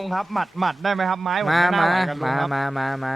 ลุงครับหมัดหมัดได้ไหมครับไม้ผมมาไม่น่ามาไหวกับลุงมาครับมามามา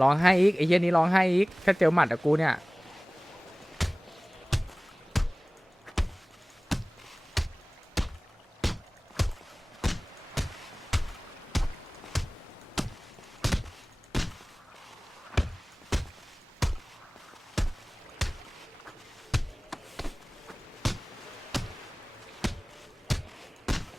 ร้องไห้อีกไอ้เหี้ยนี้ร้องไห้อีกถ้าเจอหมัดกับกูเนี่ย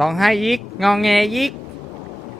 ร้องไห้อีก งองแงอีก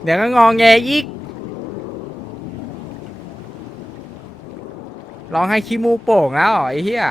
เดี๋ยวก็งองแงอีก ร้องไห้ขี้มูกโป่งแล้วไอ้เหี้ย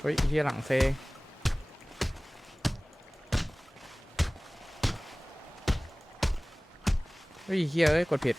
เฮ้ยไอ้เหี้ยหลังเซ เฮ้ยเฮียเอ้ยกดผิด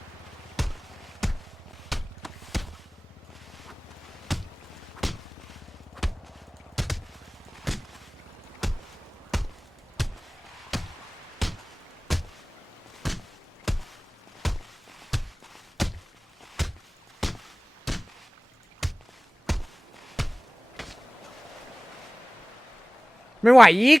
ไม่ไหวอีก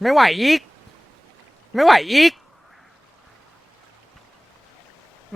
ไม่ไหวอีก ไม่ไหวอีก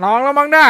ร้องแล้วมั้งน่ะ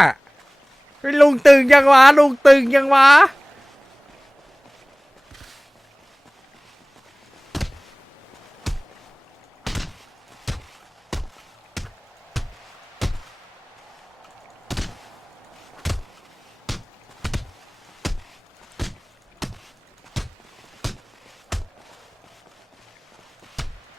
เป็นลุงตึงยังวะลุงตึงยังวะ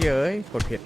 เฮ้ยอ้ยกดผิด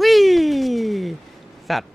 วิสัตว์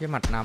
เชี่ยหมัดน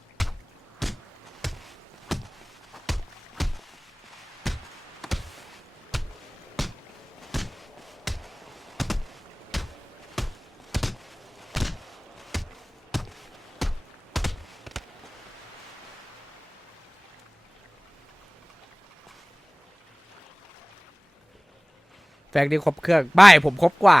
แฟกนี่ครบเครื่องไม่ผมครบกว่า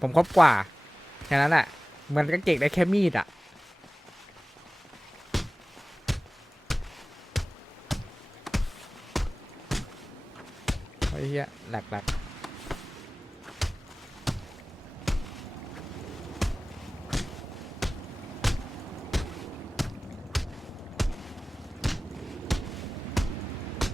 ผมครบกว่าแค่นั้นแหละมันก็เก่งได้แค่มีดอะไอ้เหี้ยหลักๆ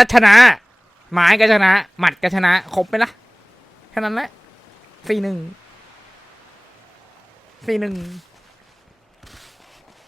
ก็ชนะหมายก็ชนะ หมัดก็ชนะครบไปละแค่นั้นแหละสี่หนึ่งสี่หนึ่ง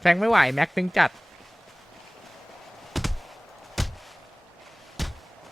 แฟงไม่ไหว แม็กตึงจัด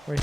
เฮ้ย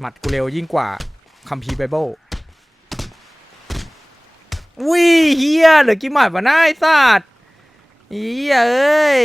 หมัดกูเร็วยิ่งกว่าคัมภีร์ไบเบิลวิเฮียเหลือกี่หมัดวะน้าไอ้สัตว์เฮียเอ้ย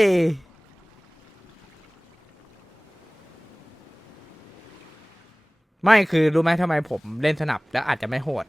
ไม่คือรู้ไหมทำไมผมเล่นสนับแล้วอาจจะไม่โหด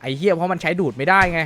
ไอ้เฮียเพราะมันใช้ดูดไม่ได้ไง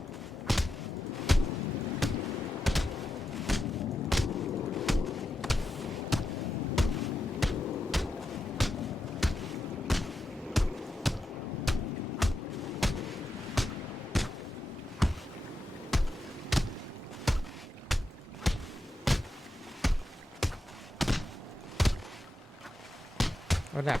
ก็แบบ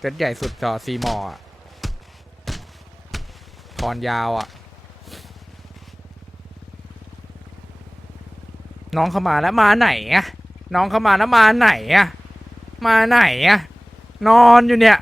เจ็ดใหญ่สุดจอซีมออะพรยาวอะ น้องเข้ามาแล้วมาไหนอะน้องเข้ามาแล้วมาไหนอะมาไหนอะนอนอยู่เนี่ย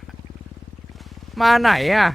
มาไหนอะ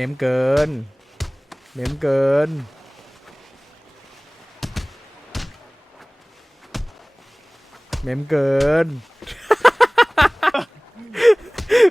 เมมเกิน เมมเกิน เมมเกิน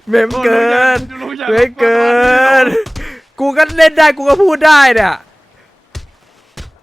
เมมเกินเฮ้ยเกิน กูก็เล่นได้กูก็พูดได้เนี่ย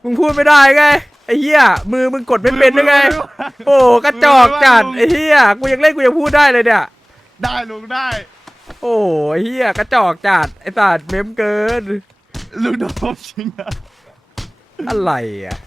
มึงพูดไม่ได้ไงไอ้เหี้ยมือมึงกดไม่เป็นได้ไง โอ้กระจอกจัดไอ้เหี้ยกูยังเล่นกูยังพูดได้เลยเนี่ย ได้ลุงได้ โอ้ไอ้เหี้ยกระจอกจัดไอ้สัตว์เมมเกินลุงโดนจริงนะอะไรอะ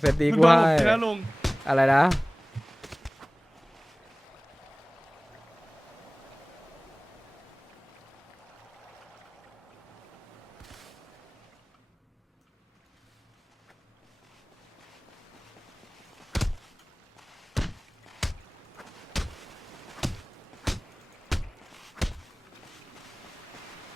เซนตีลุงกูโดนให้จริงนะลุง อะไรนะ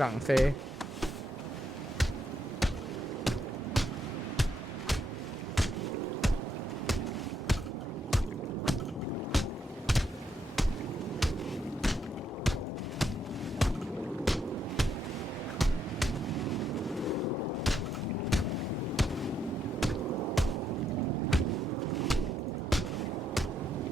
หลังเซ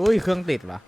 อุ้ยเครื่องติดวะ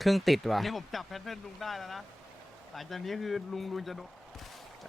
เครื่องติดวะนี่ผมจับแพทเทิร์นลุงได้แล้วนะ หลังจากนี้คือลุงลุงจะโดน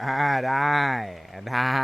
อ่าได้ได้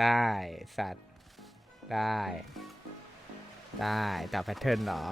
ได้สัตว์ได้ ได้จับแพทเทิร์นเหรอ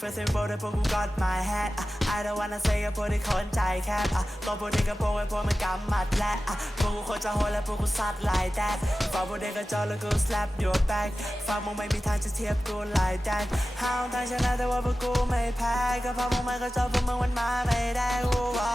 When the first info ได้พวกกู got my hat อะ I don't wanna say กับพวกที่คนใจแคบอะตัวพวกที่กระโปรไว้พวกมันกำหมัดและอะพวกกูโคตรจะโหดและพวกกูซัด like that ฝากพวกเด็กกระจอแล้วกู slap your back ฝากมึงไม่มีทางจะเทียบกู like that ห้าวทางชนะแต่ว่าพวกกูไม่แพ้ก็เพราะมึงมันกระจอพวกมึงมันมาไม่ได้กูว้า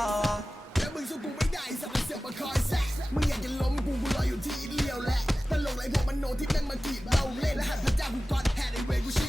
แล้วมึงสู้กูไม่ได้สักเสือกมาคอยแซะมึงอยากจะล้มกูกูรออยู่ที่เลี้ยวแหละตลกไรพวกมันโนที่แม่งมาจีบเราเล่นและหันพระเจ้ากูกอดแฮดไอเวกูเช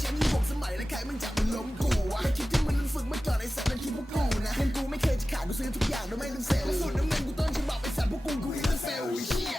และแชมป์ยี่หกสมัยและใครมึงจับมันล้มกูวะไอคิดที่มึงนั้นฝึกมาก่อนไอสัตว์นั้นคิดพวกกูนะเงินกูไม่เคยจะขาดกูซื้อทุกอย่างโดยไม่ต้องเซลล์และสุดน้ำเงินกูต้นฉบับไอสัตว์พวกกูกูอินเตอร์เซลล์ไอ้เหี้ย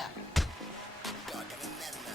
กอดกันแน่นๆนะ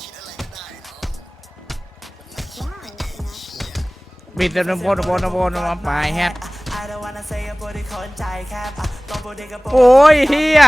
คิดอะไรก็ได้เนาะบิดเดินบนบนบนมาปลายแฮท I don't wanna say กับพวกที่คนใจแคบอะตัวพวกเด็กกระโปรงโอ้ยเฮีย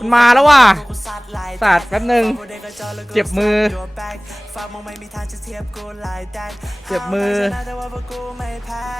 มันมาแล้วว่ะสัตว์แป๊บนึงเจ็บมือ เจ็บมือ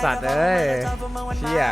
สัตว์เอ้ยเชี่ย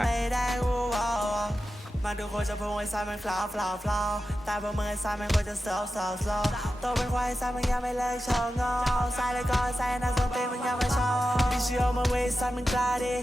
มาดูโคจะพูดไอ้สายมันฟลาวฟลาวฟลาวแต่พอมึงไอ้สายมันก็จะเซลเซลเซลโตเป็นควายไอ้ายมันยังไม่เลิกชว์งอสายเลยก็สายนักดนตรีมึงยังไม่ชอบบิชิโอมาเวสายมึงกล้าดิ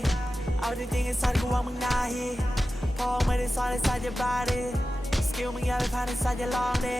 เอาจริงๆไอ้สายกูว่ามึงน่าฮีพอไม่ได้สอนไอ้สายอย่าบ้าดิ กิลมึงอย่าไปพลาดไอ้สายอย่าลองดิ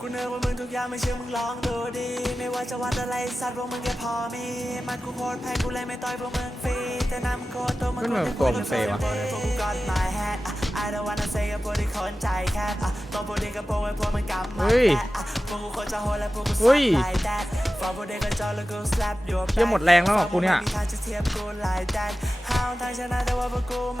กูเนื้อว่ามึงทุกอย่างไม่เชื่อมึงลองดูดิ ไม่ว่าจะวัดอะไรไอ้สัตว์พวกมึงแค่พอมี มันกูโคตรแพงกูเลยไม่ต่อยพวกมึงฟรีแต่น้ำมึงโคตรตัวมึงมันเหมือนตัวมึงเซวะพวกกู got my hat อะ I don't wanna say กับพวกที่คนใจแคบอะตัวพวกเด็กกระโปรงไว้พวกมันกำมัดเฮ้ย แตะอะพวกกูโคตรจะโหดและพวกกูเฮ้ซัดย like that ฝากพวกเด็กกระจอกแล้วกู slap your เหี้ยหมดแรงแล้วอะกูเนี่ยฝาพวกมึงไม่มีทางจะเทียบกู like that ห้าวทางชนะแต่ว่าพวกกูไ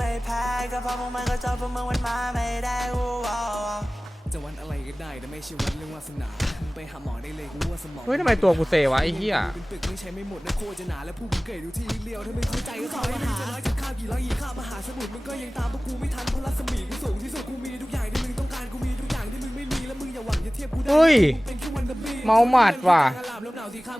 ม่แพ้ก็เพราะพวกมันกระจอกพวกมึงมันมาไม่ได้กูว้าว จะวันอะไรก็ได้แต่ไม่ใช่วันเรื่องวาสนามึงไปหาหมอได้เลยกูว่าสมองเฮ้ยทำไมตัวกูเซวะไอ้เหี้ยเป็นปึกไม่ใช้ไม่หมดนะโคตรจะหนาและผู้กูเกยดูที่เลี้ยวถ้าไม่เข้าใจก็เข้ามาหาจะน้อยจะข้าวกี่ร้อยยี่ข้าวมหาสมุทรมึงก็ยังตามพวกกูไม่ทันเพราะรัศมีกูสูงที่สุดกูมีทุกอย่างที่มึงต้องการกูมีทุกอย่างที่มึงไม่มีแล้วมึงอย่าหวังจะเทียบกูได้เฮ้ยมึงเป็นแค่วันดับบี้เมาหมัดว่ะกลาบลมหนาวที่ข้าม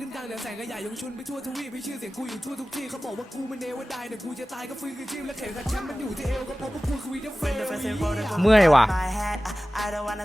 ขึ้นกลางเดือแสงกระใหญ่ยงชุนไปทั่วทวีปพี่ชื่อเสียงกูอยู่ทั่วทุกที่เขาบอกว่ากูมันเนวดายแต่กูจะตายก็ฟื้นคืนชีพและเข็มขัดแชมป์มันอยู่ที่เอวก็เพราะพวกกูคือวีเดอร์เฟลเมื่อยว่ะ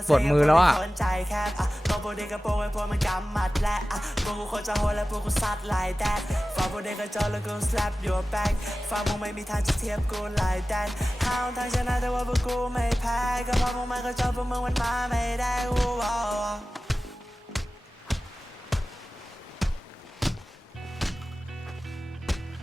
ปวดมือแล้วอะคนใจแคบอะตัวพวกเด็กกระโปรงไว้พวกมันกำหมัดและอะพวกกูโคตรจะโหดและพวกกูซัด like that ฝากพวกเด็กกระจอกแล้วกู slap your back ฝากมึงไม่มีทางจะเทียบกู like that ห้าวทางชนะแต่ว่าพวกกูไม่แพ้ก็เพราะพวกมันกระจอกพวกมึงมันมาไม่ได้กูว้าว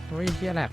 เฮ้ยเฮียแหลก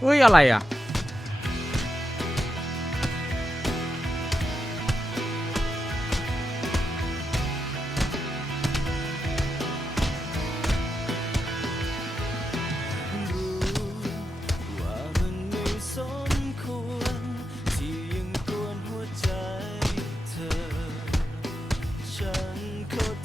เฮ้ย อะไรอะ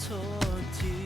ทษที่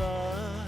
รัก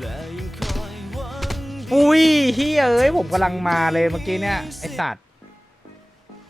และยังคอยหวังดีอุ้ยเฮียเอ้ยผมกำลังมาเลยเมื่อกี้เนี่ยไอสัตว์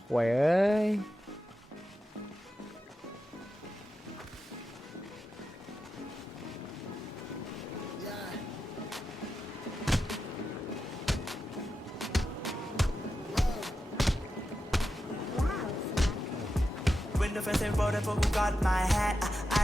หวยเอ้ย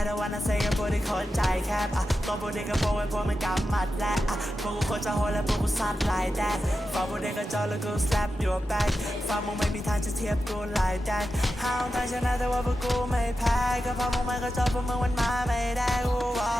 เ the first and roll พวกกู got my hat อะ I don't wanna say กับพวกที่คนใจแคบอะตัวพวกเด็กกระโปรงไว้พวกมันกำมัดและอะพวกกูคนจะโหดและพวกกูซัด like that ฟังพวกเด็กกระจอแล้วกู slap your back ฟังมึงไม่มีทางจะเทียบกู like that ห้าวทางชนะแต่ว่าพวกกูไม่แพ้ก็เพราะมึงมันกระจอกพวกมึงมันมาไม่ได้กูว้า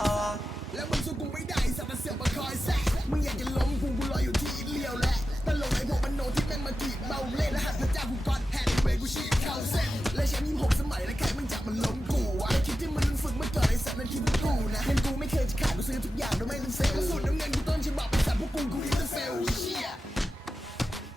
แล้วมึงสู้กูไม่ได้สัตว์มันเสือกมาคอยแซะมึงอยากจะล้มกูกูรออยู่ที่เลี้ยวแหละ ตลกไอ้พวกมันโนที่แม่งมากีดเมาเล่นและหัดพระเจ้ากูกอดแฮนด์เวกูชีดเข้าเส้นและแชมป์ยี่หกสมัยและใครมึงจับมันล้มกูวะไอ้คิดที่มึงฝึกมาก่อนไอ้สัตว์นั้นคิดว่ากูนะเงินกูไม่เคยจะขาดกูซื้อทุกอย่างโดยไม่ต้องเซลล์สูตรน้ำเงินกูต้นฉบับไอ้สัตว์พวกกูกูอินเตอร์เซลล์เชี่ย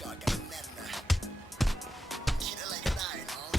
กอดกันแน่นนะคิดอะไรก็ได้น้อง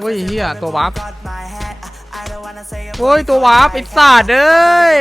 โอ้ยเหี้ยตัววาร์ป Got my hat อะ I don't wanna say กับโอ้ยตัววาร์ปไอ้สัตว์เอ้ย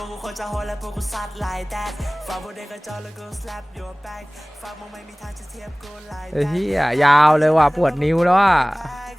วกกูคนจะโหดและพวกกูซัด like that ฟังพวกเด็กกระจอกแล้วกู slap your back ฟังมึงไม่มีทางจะเทียบกู like ไอ้ that เหี้ยยาวเลยว่ะปวดนิ้วแล้วอะ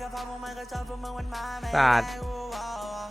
ก็เพราะพวกมันกระจอกพวกมึงมันมาไม่สัตว์ได้กูว้าว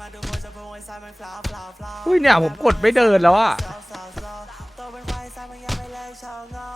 มาดูคนจะพูดไอ้สายมันฟลาวฟลาวฟลาวอุ้ยเนี่ยผมกดไม่เดินแล้วอะตัวเป็นควายสายมันยังไม่เลิกชาวงอ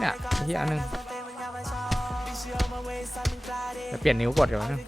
เนี่ยไอ้เหี้ยอันหนึ่งสายมันยังไม่ชอบดิเชียวมาเวสายมันกล้าดิจะเปลี่ยนนิ้วกดก่อนนะ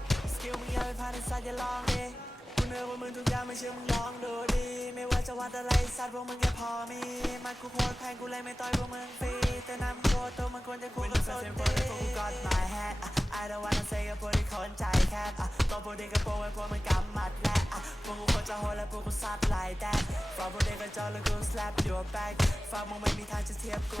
จริวมึงน่าฮีพอไม่ได้สอนไอ้สายจะบ้าดิสกิลมึงยังไม่ผ่าลองดิกูเนื้อว่ามึงทุกอย่างไม่เชื่อมึงลองดูดิไม่ว่าจะวัดอะไรสัตว์พวกมึงแค่พอมีมันกูโคตรแพงกูเลยไม่ต่อยพวกมึงฟรีแต่น้ำโคตรตัวมันควรจะกูกับโซนตี got my hat อะ I don't wanna say กับพวกที่คนใจแคบตัวพวกเด็กกระโปรงไว้พวกมันกำหมัดและอ่พวกกูคนจะโหดและพวกกูซัด like that ฟังพวกเด็กกระจอกแล้วกู slap your back ฟังมึงไม่มีทางจะเทียบกู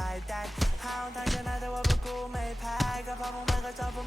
like that ห้าวทางชนะแต่ว่าพวกกูไม่แพ้ก็เพราะมึงมันกระจอกพวก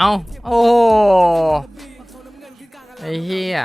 เอ้าโอ้โหโซน้ำเงินคือการอะไรไอ้เหี้ย